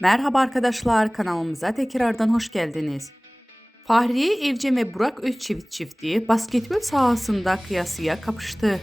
Merhaba arkadaşlar kanalımıza tekrardan hoş geldiniz. Fahriye Evcen ve Burak Özçivit çifti basketbol sahasında kıyasıya kapıştı.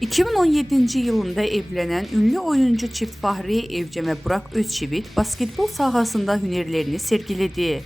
2017 yılında evlenen ünlü oyuncu çift Fahriye Evcen ve Burak Özçivit basketbol sahasında hünerlerini sergiledi.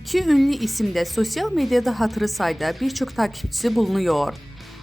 İki ünlü isimde sosyal medyada hatırı sayda birçok takipçisi bulunuyor.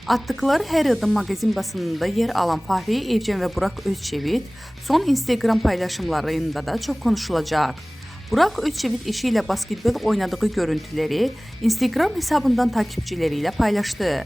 Attıkları her adım magazin basınında yer alan Fahriye Evcen ve Burak Özçivit son Instagram paylaşımlarında da çok konuşulacak. Burak Özçivit eşiyle basketbol oynadığı görüntüleri Instagram hesabından takipçileriyle paylaştı.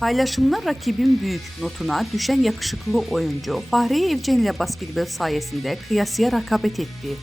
Paylaşımlar rakibin büyük notuna düşen yakışıklı oyuncu Fahriye Evcen ile basketbol sayesinde kıyasıya rekabet etti.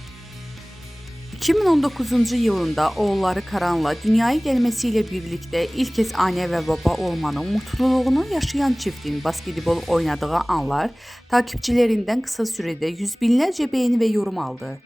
2019 yılında oğulları Karan'la dünyaya gelmesiyle birlikte ilk kez anne ve baba olmanın mutluluğunu yaşayan çiftin basketbol oynadığı anlar takipçilerinden kısa sürede yüz binlerce beğeni ve yorum aldı.